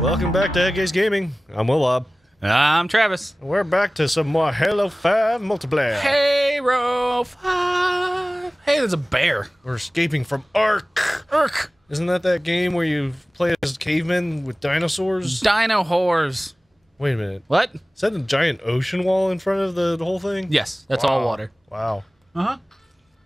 Welcome back to HeadCase Gaming. I'm Will Willob. I'm Travis. We're back to some more Halo 5 multiplayer. Halo 5. Hey, there's a bear. We're escaping from Ark. Ark! Isn't that that game where you play as cavemen with dinosaurs? Dino whores. Wait a minute. What? Is that a giant ocean wall in front of the, the whole thing? Yes, that's all water. Wow. Uh huh.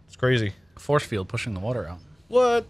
It's crazy. Force field pushing the water out. What?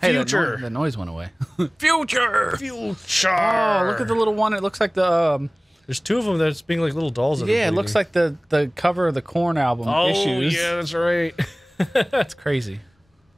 Hey, Future. The, no- that noise went away. Future. Future. Oh, look at the little one. It looks like the. Um, There's two of them that's being like little dolls. yeah, it looks like the the cover of the Korn album. Oh, issues. yeah, that's right. That's crazy.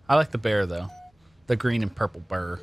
I like the bear though. The green and purple bear.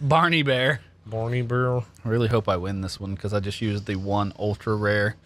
Barney bear. Barney Bear. I really hope I win this one because I just used the one ultra rare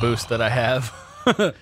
boost that I have.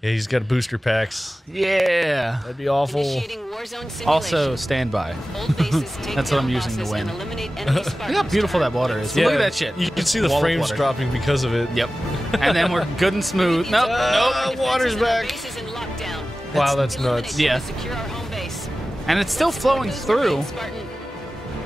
Yeah, he's got booster packs. yeah. That'd be awful. Initiating Warzone. Also, stand by. Hold bases, take That's what I'm using to win. and eliminate enemy Look how beautiful that water is. points. Look at that shit. You can see the Wall frames dropping because of it. Yep. And then we're good and smooth. Nope. Ah, nope. water's Defenses and our back. base is in lockdown. Wow, that's Eliminate nuts. them Yeah. to Secure our home base. And it's still flowing through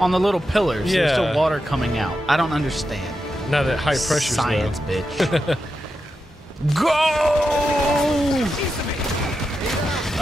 on the little pillars. Yeah. There's still water coming out. I don't understand. Not at high pressures Science, though. bitch. Go!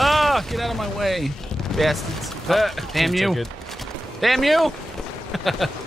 Ah, get out of my way. Bastards. Ah, Damn you. took it. Damn you!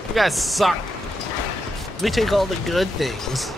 you guys suck. We take all the good things.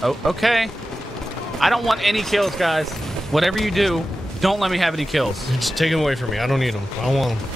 Oh, okay. I don't want any kills, guys. Whatever you do, don't let me have any kills. Just take them away from me. I don't need them. I don't want them.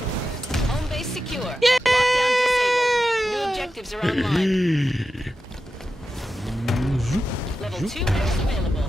Home base secure. Lockdown disabled. New objectives are online.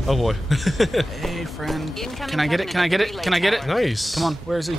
Oh boy. Hey, friend. Incoming Can I get it? Can I get it? Can I get it? nice. Come on. Where is he?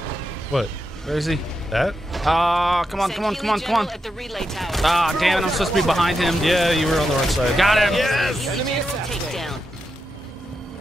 What? Where is he? That? Ah, come on, come on, come on, come on. At the relay tower. Ah, damn it. I'm supposed to be behind him. Yeah, you were on the wrong side. Got him. Healy general takedown.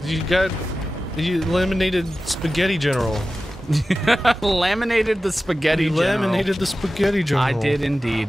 You got. You eliminated Spaghetti General. Laminated the spaghetti You general. laminated the Spaghetti General. I did indeed.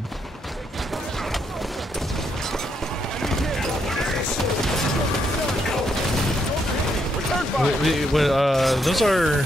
Uh, those are.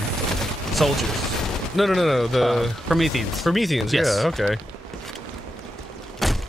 Soldiers. No, no, no, no. The Prometheans. Prometheans. yes. Yeah. Okay.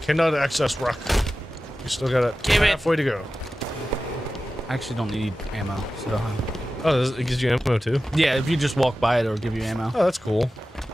Cannot access rock. You still got a Give it. halfway to go. I actually don't need ammo, so. um, Oh, it gives you ammo too. Yeah, if you just walk by it, it'll give you ammo. Oh, that's cool.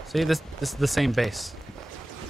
See, this this is the same base.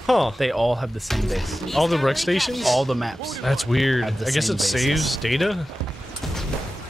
Huh? They all have the same base. All the REQ stations? All the maps. That's weird. I guess it bases. saves data.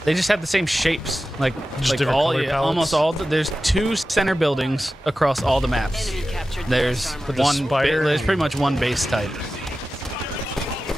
They just have the same shapes. Like, Just like different all, color yeah, almost all. The, there's two center buildings across all the maps. Enemy captured the There's the one. spire- ba- there's pretty much one base type.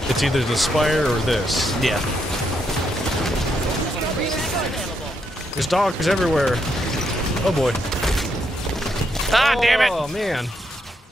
It's either the spire or this. Yeah. There's dogs everywhere. Oh boy. Ah, damn it! Oh man.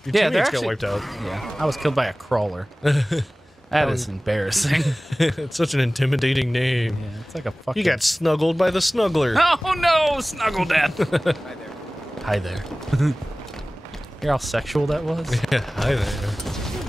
Your Yeah, they're teammates got wiped out. Yeah, I was killed by a crawler. That is embarrassing. it's such an intimidating name. Yeah, it's like a fucking. You got snuggled by the snuggler. Oh no, snuggle dad. Hi there. Hi there. Hear how sexual that was? Yeah, hi there.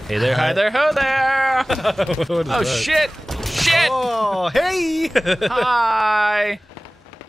Hey there, hi there, ho there. Oh that? shit, shit. Oh, hey! Hi.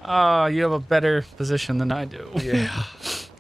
Oh, you have a better position than I do. yeah.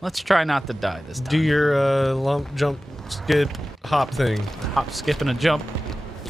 Let's try not to die this time. Do your uh, lump, jump, skip, hop thing. hop, skip, and a jump?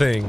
Thing.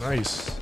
Nice.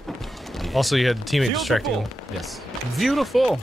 Also, you had the teammate distracting him. Yes. Beautiful.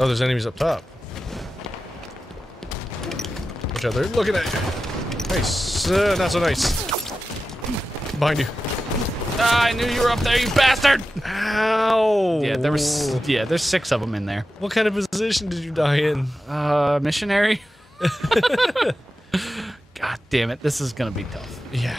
Oh, there's enemies up top. Watch out, they're looking at you. Nice. Uh, not so nice. Behind you. Ah, I knew you were up there, you bastard. Ow! Yeah, there was. Yeah, there's six of them in there. What kind of position did you die in? Uh, missionary. God damn it! This is gonna be tough. Yeah.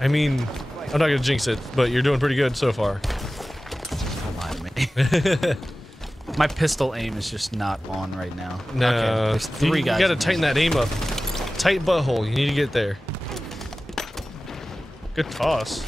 I mean, I'm not gonna jinx it, but you're doing pretty good so far. Don't lie to me. My pistol aim is just not on right now. No, Okay, there's three you, guys. You gotta tighten that aim up. Tight butthole. You need to get there. Good toss.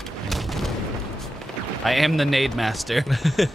I am the nade master.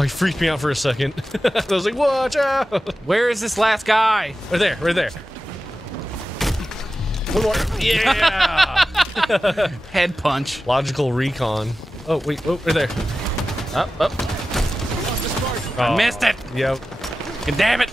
Oh, he freaked me out for a second. I was like, watch out! Where is this last guy? Right there, right there. One more. Yeah! Head punch. Logical recon. Oh, wait, oh, right there. Up, up. I Oh. missed it. Yep. God damn it.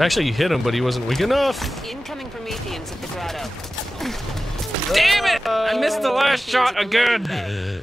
Actually, you hit him, but he wasn't weak enough. Incoming Prometheans at the grotto. Damn it. I missed the last shot again.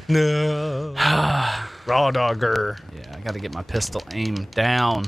No. Raw dogger. Yeah, I got to get my pistol aimed down.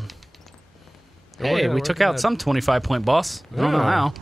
Oh, Hey, yeah, we took good. out some 25 point boss. I don't know how.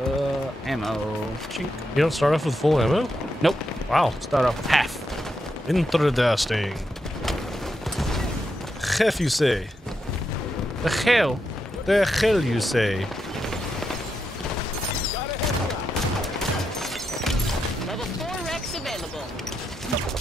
Uh, ammo. Chink. You don't start off with full ammo? Nope. Wow. Start off with half. Interesting. Hef, you say. The hell? The hell you say.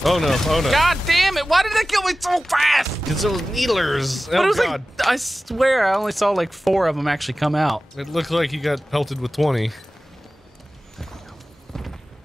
Oh no, oh no. God damn it! Why did they kill me so fast? Because those needlers. But oh it was god. like I swear I only saw like four of them actually come out. It looked like he got pelted with 20.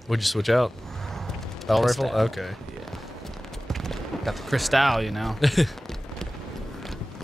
Would you switch out? Bell rifle? Okay. Yeah. Got the crystal, you know.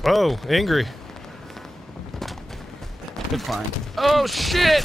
Oh, angry. Good find. Oh shit!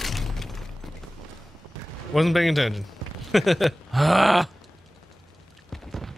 Wasn't paying attention. Ah.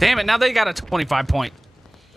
Damn it! Now they got a 25 point.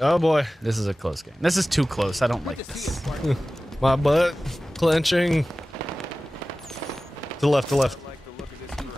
Oh boy. This is a close game. This is too close. I don't like this. My butt clenching. To the left, to the left.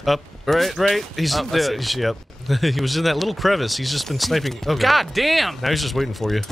Up, right, right. He's oh, Up, I yeah, he's- yep. he was in that little crevice. He's just been sniping. Oh god. God damn! Now he's just waiting for you.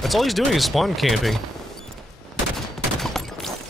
That's all he's doing is spawn camping.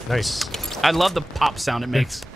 Nice. I love the pop sound it makes.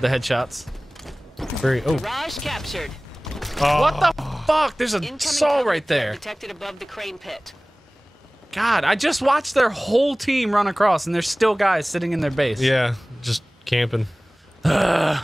the headshots. Very. Oh. Raj captured. oh. What the ah. fuck? There's a Incoming saw right there. Detected above the crane pit. God, I just watched their whole team run across, and there's still guys sitting in their base. Yeah, just camping. what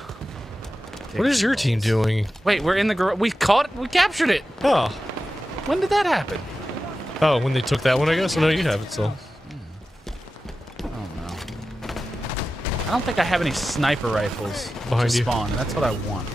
is your team doing? Wait, we're in the gar- we caught it. We captured it. Oh. When did that happen? Oh, when they took that one, I guess. Oh, no, you have it still. I don't think I have any sniper rifles Behind to you. spawn. That's what I want.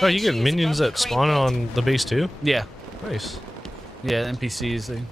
Oh, you get minions that spawn on the base too. Yeah, Nice. yeah. NPCs. They,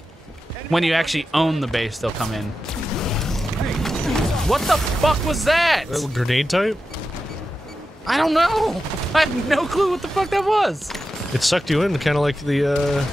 when you actually own the base, they'll come in. What the fuck was that? Little grenade type. I don't know. I have no clue what the fuck that was. It sucked you in, kind of like the. uh...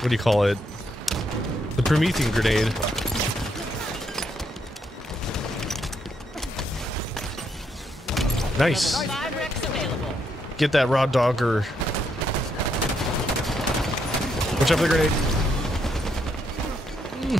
What do you call it? The Promethean grenade. Nice. Level 5 REQs available. Get that raw dogger. Watch out for the grenade. Hmm.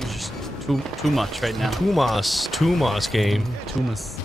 It's just too too much right now. Tumas. Tumas game. Tumas.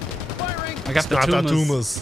I got the Not Tumas. Tumas.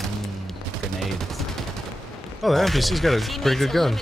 Hmm, grenades. Oh, the NPC's got a pretty good gun.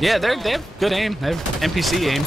Yeah, they're they have good aim. They have NPC aim.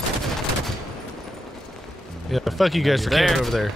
Yeah, fuck you guys for camping over there.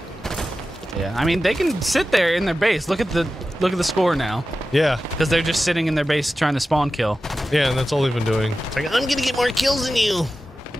Yeah, I mean they can sit there in their base. Look at the look at the score now, Yeah, because they're just sitting in their base trying to spawn kill. yeah, and that's all they've been doing. It's like, I'm gonna get more kills than you.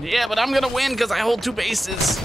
Yeah, but I'm gonna win because I hold two bases.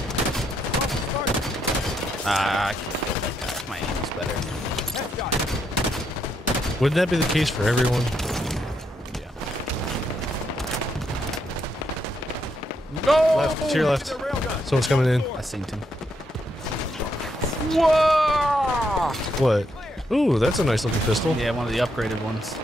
Ah, I can't kill that guy. My aim is better. Wouldn't that be the case for everyone? Yeah. Go! Left, to your left. Someone's coming in. I seen him. Whoa! What? Ooh, that's a nice looking pistol. Yeah, one of the upgraded ones.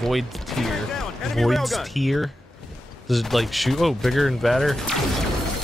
Void tier. Void's tier. Does it like shoot? Oh, bigger and badder.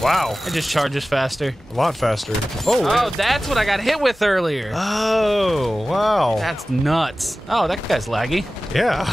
Wow, It just charges faster. a lot faster. Oh, Oh, that's what I got hit with earlier. oh, wow. That's nuts. Oh, that guy's laggy. Yeah.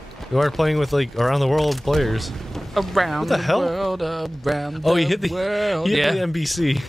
you are playing with like around the world players. Around the hell? world, around Oh, the you hit the world. you hit yeah. the NPC.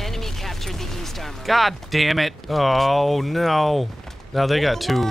Enemy captured the East Armory. God damn it. Oh no. Now they got two.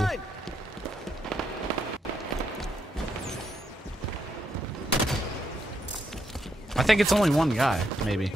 I think it's only one guy, maybe.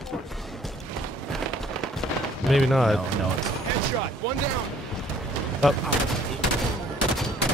Maybe not. No, no. It's... Headshot, one down. Up.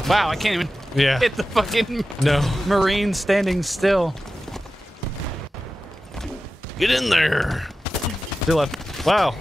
Wow, I can't even Yeah. hit the fucking No. marine standing still. Get in there. To left. Wow.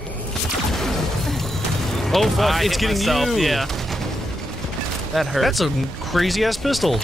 Oh fuck! I it's getting myself, you. Yeah. That hurt. That's a crazy ass pistol.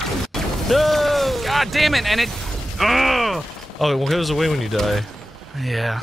No. God damn it! And it. Ugh. Oh, it goes away when you die. Yeah.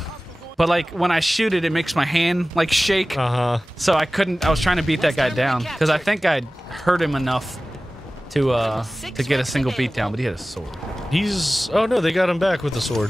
But like when I shoot it, it makes my hand like shake. Uh huh. So I couldn't. I was trying to beat that guy down because I think I'd hurt him enough to uh to get a single beat down, but he had a sword. He's. Oh no, they got him back with the sword.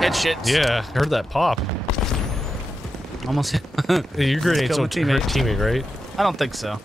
Head shit. Yeah, heard that pop. Almost. hit. Hey, Your grenade Kill don't the hurt teammate. teammate, right? I don't think so.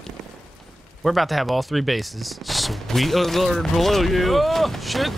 We're about to have all three bases. Sweet. Oh, Lord, below you. Oh shit!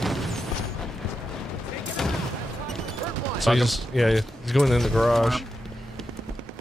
So he's, yeah, he's going in the garage.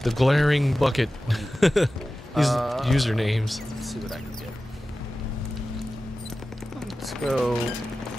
The glaring bucket. These Uh, usernames. Let's see what I can get. Let's go.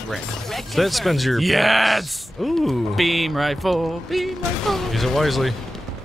Red. Red So that spends your. Yes. Ooh. Beam rifle. Beam rifle. Use it wisely.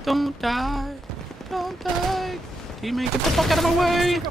Don't die. Don't die. Teammate, get the fuck out of my way.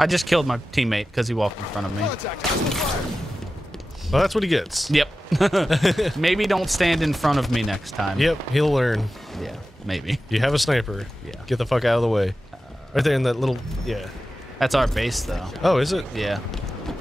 I just killed my teammate because he walked in front of me. Well, that's what he gets. Yep. maybe don't stand in front of me next time. Yep, he'll learn. Yeah, maybe. You have a sniper. Yeah. Get the fuck out of the way. Right there in that little. Yeah. That's our base, though. Oh, is it? Yeah.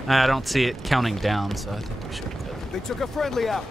I don't see it counting down, so I think we should go. They took a friendly out.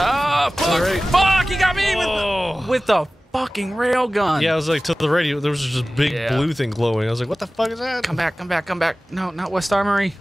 Oh, fuck! Alright. Fuck! He got me with, Oh. the, with the fucking rail gun. Yeah, I was like to the radio. There was just a big Yeah. blue thing glowing. I was like, what the fuck is that? Come back, come back, come back. No, not West Armory.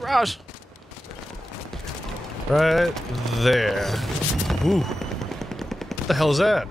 Garage. Right there. Ooh. What the hell is that?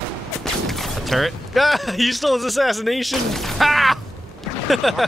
A turret. Ah, you stole his assassination. Ah!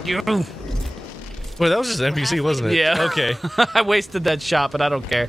you. Wait, that was just an NPC, wasn't it? Yeah. Okay. I wasted that shot, but I don't care.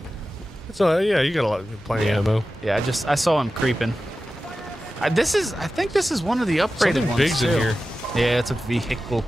So uh, yeah, you got a lot, plenty Yeah. of ammo. Yeah, I just I saw him creeping. I, this is I think this is one of the upgraded Something ones big's in here. Yeah, it's a vehicle.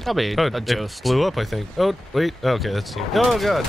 Probably Oh, a it blew up, I think. Oh, wait. Okay, let's see. Oh god.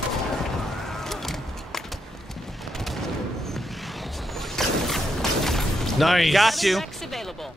Nice. Got you.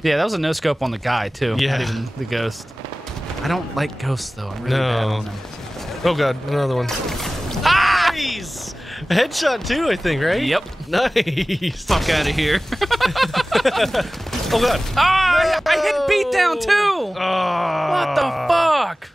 Yeah, that was a no scope on the guy too. Yeah. Not even the ghost. I don't like ghosts though. I'm really No. bad on them. Oh god, another one. Nice. Headshot too, I think, right? Yep. Nice. Fuck out of here. Oh god. Ah, I, I hit beat down too. Oh. What the fuck?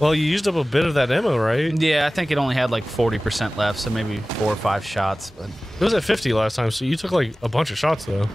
Well, you used up a bit of that ammo, right? Yeah, I think it only had like 40% left, so maybe four or five shots. But It was at 50 last time, so you took like a bunch of shots though.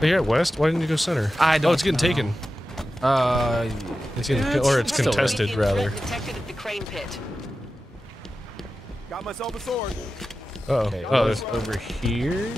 Hey, you're at west. Why didn't you go center? I Oh, don't it's getting know. taken. uh, It's getting, Yeah, or it's it's still contested Immediate rather. detected at the crane pit. Got myself a sword. Uh oh. okay, Oh, it's over here.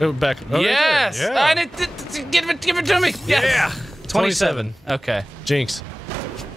oh, back. Oh, right there. yes, Yeah. I need to, to- give it, give it to me. Yes. 27. Okay, Jinx.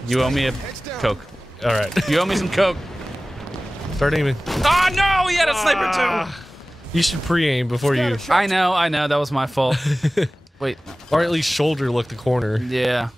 You owe me a coke. All right. You owe me some coke. Start aiming. Oh no, he had a sniper too. Ah. You should pre-aim before you. I know, I know, that was my fault. Wait, or at least shoulder look the corner. yeah,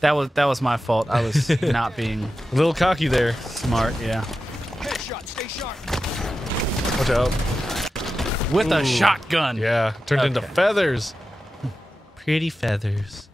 that was that was my fault. I was not being A little cocky there. smart. Yeah, Headshot. Stay sharp. Watch out. with a shotgun. Yeah, turned into feathers. Pretty feathers.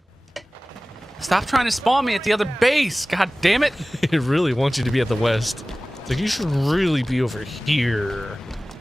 Stop trying to spawn me at the other base. God damn it. it really wants you to be at the west. It's like you should really be over here.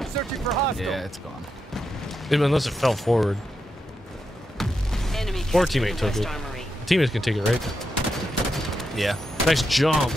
Searching for hostile. Yeah, it's gone. Unless it fell forward. Enemy Or teammate took it. Teammates can take it, right? Yeah. Nice jump.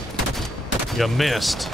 You missed.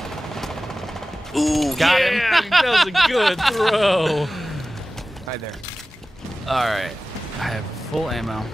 Ooh, got him. that was a good throw. Hi there. All right. I have full ammo.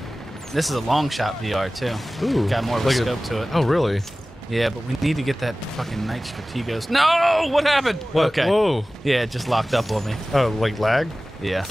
This is a long shot BR too. Ooh, Got more of a like scope to it. Oh, really? Yeah, but we need to get that fucking Knight Strategos. No! What happened? What? Okay. Whoa. Yeah, it just locked up on me. Oh, like lag? Yeah.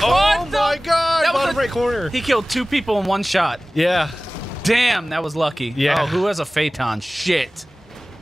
Oh my god! That was a- right corner. He killed two people in one shot. Yeah. Damn, that was lucky. Yeah. Oh, who has a Phaeton? Shit.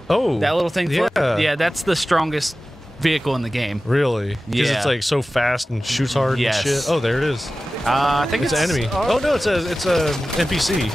Oh. That little thing. Yeah. fl- Yeah, that's the strongest vehicle in the game. Really? Because Yeah. it's like so fast and shoots hard Yes. and shit. Oh, there it is. Uh, I think It's it's, an enemy. Oh no, it's a it's a NPC,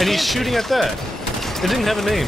and he's shooting at that. It didn't have a name.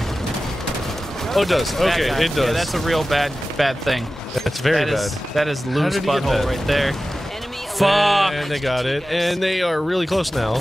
Oh, it does. Okay, it does. Yeah, that's a real bad, bad thing. That's very That bad. is that is loose did he butthole right there. Enemy Fuck. And they got it, and they are really close now.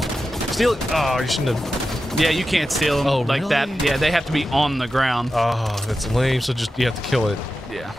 Steal it. Oh, you shouldn't have. Yeah, you can't steal them Oh, like that. Yeah, they have to be on the ground. Oh, that's lame. So just you have to kill it. Yeah.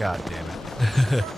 God damn it.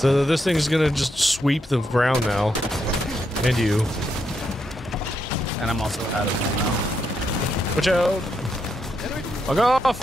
So this thing is gonna just sweep the ground now. And you. And I'm also out of ammo. Watch out. Fuck off!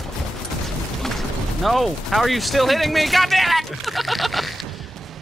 No! How are you still hitting me? God damn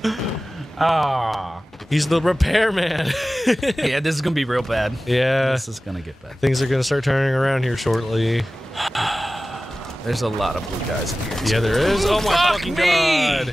it! Ah. He's the repairman. yeah, this is gonna be real bad. yeah. This is gonna get bad. Things are gonna start turning around here shortly. There's a lot of blue guys in here. Yeah, there is. Oh my Fuck fucking me! god.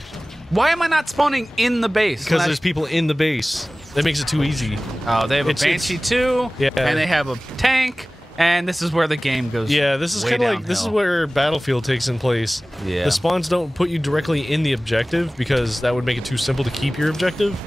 Why am I not spawning in the base? Because there's people in the base. That makes it too easy. oh, they have a it's- it's- banshee too, Yeah. and they have a tank, and this is where the game goes. Yeah, this is kind of like this is where Battlefield takes in place. Yeah. The spawns don't put you directly in the objective because that would make it too simple to keep your objective.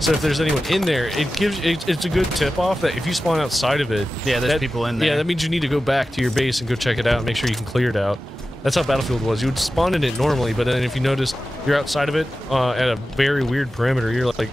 So if there's anyone in there, it gives it, it's a good tip off that if you spawn outside of it, Yeah, there's that- people in there. Yeah, that means you need to go back to your base and go check it out and make sure you can clear it out. That's how Battlefield was. You would spawn in it normally, but then if you notice you're outside of it uh, at a very weird perimeter, you're like,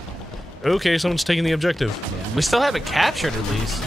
okay, someone's taking the objective. Yeah. We still have it captured at least.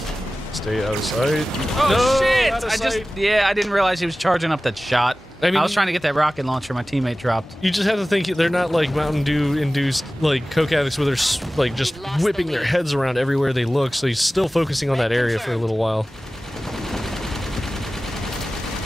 Stay out of sight. Oh No, shit! out of I just yeah, I didn't realize he was charging up that shot. I mean, I, was trying to get that rocket launcher my teammate dropped. You just have to think they're not like Mountain Dew induced like coke addicts where they're like just whipping the their heads around everywhere they look. So he's still focusing on that area for a little while.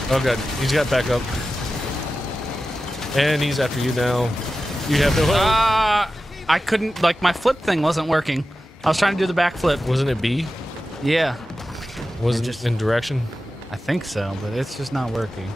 Oh god, he's got back up, and he's after you now. You have no help. Uh, I couldn't like my flip thing wasn't working. I was trying to do the backflip. Wasn't it B? Yeah, Wasn't just- just in direction? I think so, but it's just not working.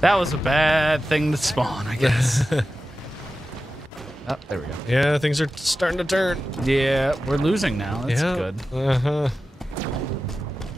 That was a bad thing to spawn, I guess. oh, there we go. Yeah, things are starting to turn. Yeah, we're losing now. That's yeah. good. Uh huh.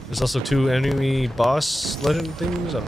There's also two enemy boss legend things. Oh,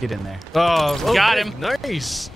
Get in there. oh, oh, Got him. Nice.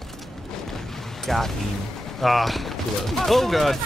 Got him. Ah. Oh god.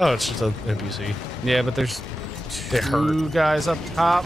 Oh, it's just an NPC. Yeah, but there's two guys up top.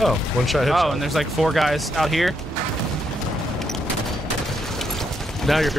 Oh, one shot hit. Oh, and there's like four guys out here. now you're.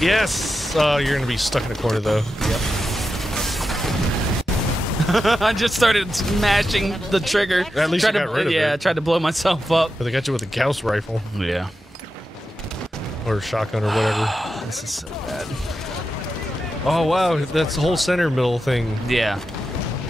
Yes. Oh, you're gonna be stuck in a corner though. Yep. I just started smashing the trigger. At least you tried got to, rid of yeah, it. I tried to blow myself up. But they got you with a Gauss rifle Yeah. Or shotgun or whatever. This is so bad. Oh wow, that's the whole center middle thing. Yeah.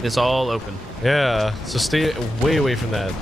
It's all open. Yeah. So stay way away from that.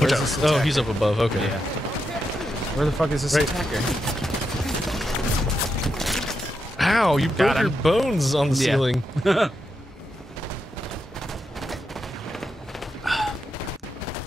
Watch Where's out. this Oh, he's up above. Okay. Yeah. Where the fuck is this Right. attacker? Ow! You broke Got your bones on the Yeah. ceiling.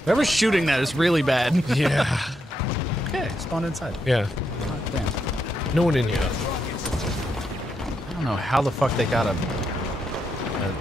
Whoever's shooting that is really bad. yeah. okay, spawned inside. Yeah. Damn. No one in here. I don't know how the fuck they got a, a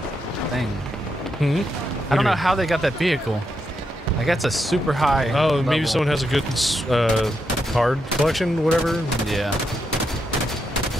thing. Hmm. I don't know how they got that vehicle. Like that's a super high. Oh, maybe someone has a good uh, card collection, whatever. Yeah.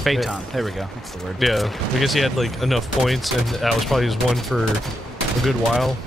Phaeton. There we go. That's the word. Yeah, I guess he had like enough points, and that was probably his one for a good while.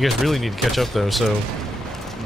You guys really need to catch up though. So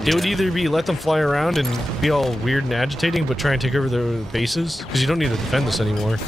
it would either be let them fly around and be all weird and agitating, but try and take over their bases because you don't need to defend this anymore.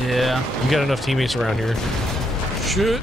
Yeah. You got enough teammates around here. Shit.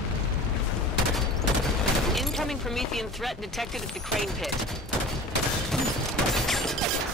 Incoming Promethean threat detected at the crane pit.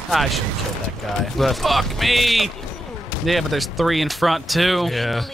I should have killed that guy. Left. Fuck me. Yeah, but there's three in front too. Yeah.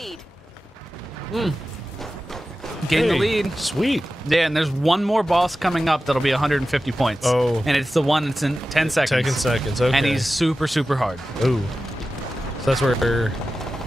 The Gain the lead. Sweet. Yeah, and there's one more boss coming up that'll be 150 points. Oh. And it's the one that's in 10 seconds. 10 seconds. Okay. And he's super, super hard. Ooh. So that's where.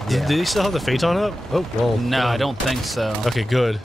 Yeah. did he still have the Phaeton up? Oh well. No, I um, don't think so. Okay, good.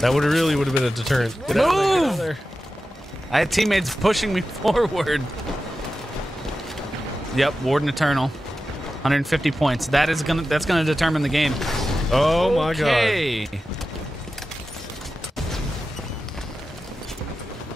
That would really would have been a deterrent. Get of there. I had teammates pushing me forward. Yep, Warden Eternal. 150 points. That is gonna that's gonna determine the game. Oh my god.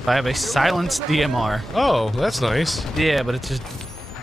I have a silenced DMR. Oh, that's nice. Yeah, but it's just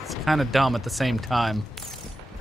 it's kind of dumb at the same time.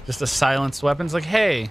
Just a silenced weapon. It's like, hey,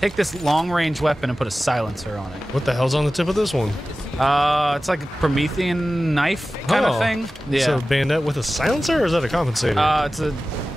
take this long range weapon and put a silencer on it. What the hell's on the tip of this one? Uh, it's like a Promethean knife kind Oh. of thing. So Yeah. bayonet with a silencer, or is that a compensator? uh, it's a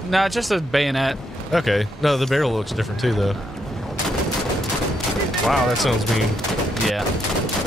no, it's just a bayonet. okay. No, the barrel looks different too, though. Wow, that sounds mean. Yeah.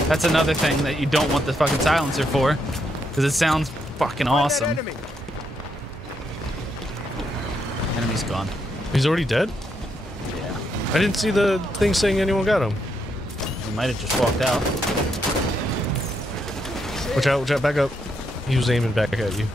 That's another thing that you don't want the fucking silencer for. Because it sounds fucking awesome. Enemy. Enemy's gone. He's already dead? Yeah. I didn't see the thing saying anyone got him. He might have just walked out. Watch out, watch out, back up. He was aiming back at you.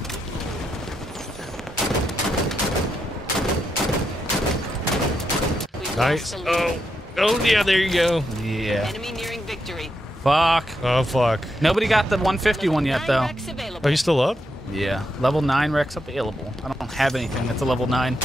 Nice. lost the lead. Oh, oh yeah, there you go. Yeah. Enemy nearing victory. Fuck. Oh, fuck. Nobody got the 150 one yet, though. Are you still up? Yeah. Level 9 REQs available. I don't have anything that's a level 9.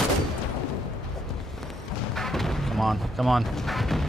Come on. Come on.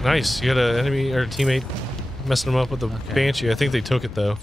Nice. You had an enemy or a teammate messing them up with the Okay. Banshee. I think they took it, though.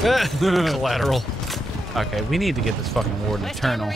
Collateral. Okay, we need to get this fucking Warden West Eternal.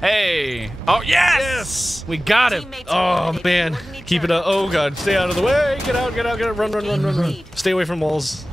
Hey! Oh, yes! We got him! Oh, man. Keep it up. Oh, God. Stay out of the way. Get out, get out, get out. Run, run, run, run, run. Stay away from walls.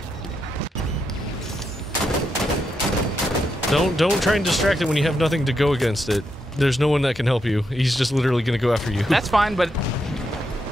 Don't don't try and distract it when you have nothing to go against it. There's no one that can help you. He's just literally gonna go after you. That's fine, but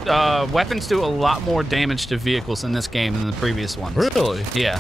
uh, weapons do a lot more damage to vehicles in this game than the previous ones. really? Yeah.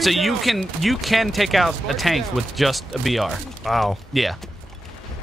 So you can you can take out a tank with just a BR. Wow. Yeah.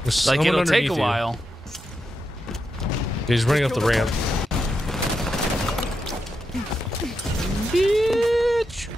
There's Like it'll take a while. He's running up the ramp. Bitch.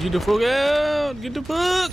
Get the fuck out! Get the fuck!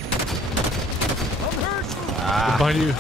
Ah. Behind you.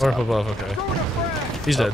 Or up above, okay. He's dead.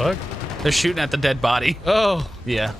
Fuck? They're shooting at the dead body. Oh! Yeah.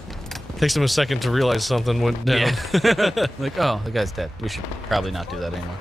Takes them a second to realize something went down. Yeah. like, oh, the guy's dead. We should probably not do that anymore.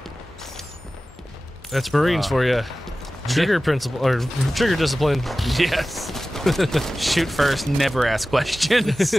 That's Marines Uh, for you. Trigger principle or trigger discipline. Yes. Shoot first, never ask questions.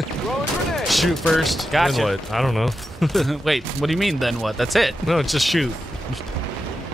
Shoot first. Gotcha. Then what? I don't know. Wait, what do you mean then what? That's it. No, it's just shoot.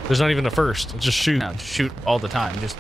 There's not even a first. It's just shoot. No, just shoot all the time. Just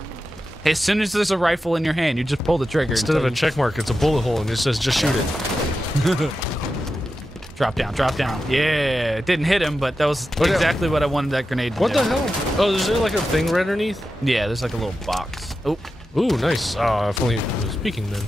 as soon as there's a rifle in your hand, you just pull the trigger. Instead of a check mark, it's a bullet hole and it says just shoot it. drop down, drop down. Yeah, it didn't hit him, but that was What exactly what I wanted that grenade to What do. the hell? Oh, is there like a thing right underneath? Yeah, there's like a little box. Oh, Ooh, nice. Oh, if only it was speaking then.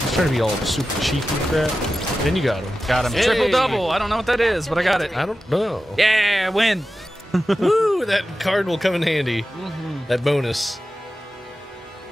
He's trying to be all super cheeky crap. And you got him. got him. Hey. Triple double. I don't know what that is, but I got it. I don't know. Yeah, win. Woo, that card will come in handy. Mm-hmm. That bonus.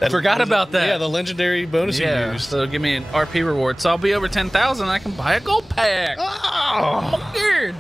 That, Forgot about that. Yeah, the legendary bonus you Yeah, used. so give me an RP reward. So I'll be over 10,000 I can buy a gold pack. Oh, Weird.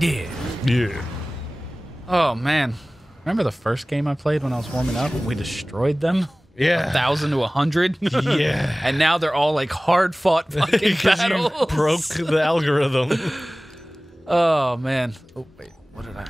Yeah. yeah. Oh, man. Remember the first game I played when I was warming up? We destroyed them? Yeah. 1,000 to 100? Yeah. and now they're all like hard fought fucking Because you battles. broke the algorithm. Oh, man. Oh, wait. What did I.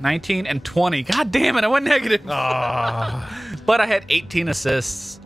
19 and 20. God damn it. I went negative. Ah. But I had 18 assists.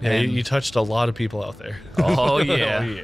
Yeah, you, And- you touched a lot of people out there. Oh, yeah. oh, yeah.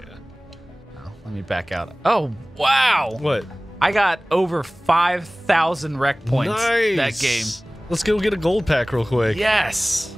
Let me back out. Oh, wow. What? I got over 5,000 REQ points nice. that game. Let's go get a gold pack real quick. Yes.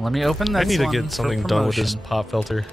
Let me open that. I need to get something done with this pop filter.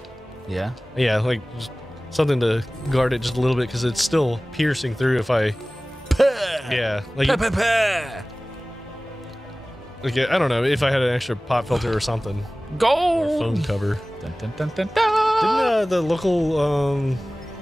Yeah. Yeah, like just something to guard it just a little bit because it's still piercing through if I. Yeah, like, Pa, pa, pa. like I don't know if I had an extra pop filter or something or Gold. phone cover. Dun, dun, dun, dun, Didn't uh, the local um,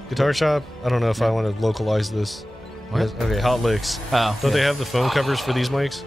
guitar shop? I don't know if I want to localize this. What? Okay, Hot Licks. Oh, Don't yeah. they have the phone covers for these mics?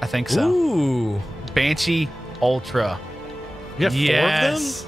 I think so. Ooh, Banshee Ultra. you have yes.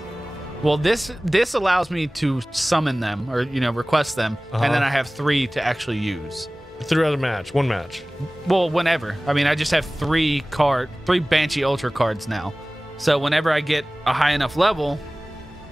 Well, this this allows me to summon them or you know request them, Uh-huh. and then I have three to actually use. Four of them throughout a match, one match. Well, whenever. I mean, I just have three card, three Banshee Ultra cards now. So whenever I get a high enough level,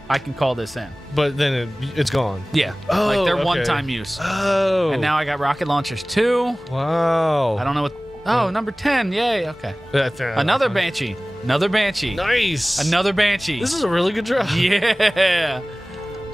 I can call this in. But then it, it's gone. Yeah. Oh, like they're okay. one-time use. Oh, And now I got rocket launchers too. wow. I don't know what. Oh, number ten. Yay. Okay. That's, uh, Another. Banshee. Another Banshee. Nice. Another Banshee. This is a really good drop. yeah.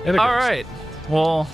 All right. Well,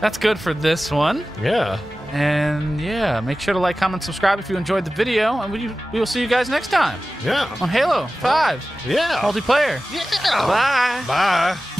that's good for this one. Yeah. And yeah, make sure to like, comment, subscribe if you enjoyed the video, and we, we will see you guys next time Yeah. on Halo 5 Yeah. multiplayer. Yeah. Bye. Bye.